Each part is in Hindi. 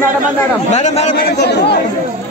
madam madam madam madam madam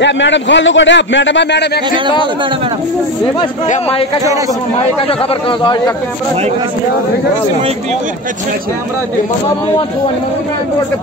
या मैडम कॉल नो कोडे मैडम है मैडम एक सेकंड मैडम मैडम या माइक का जो माइक का जो खबर कर आज तक माइक का माइक दी कैमरा दे मामा मोन छोन मोन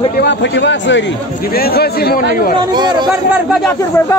फटिवा फटिवा सारी कैसे मोन नहीं बर बर बजा फिर बर का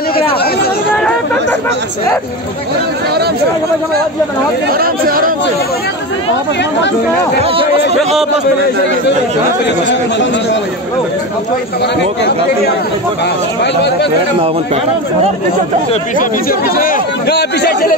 निकल आराम से आराम से आपस में आपस में पीछे पीछे पीछे पीछे चले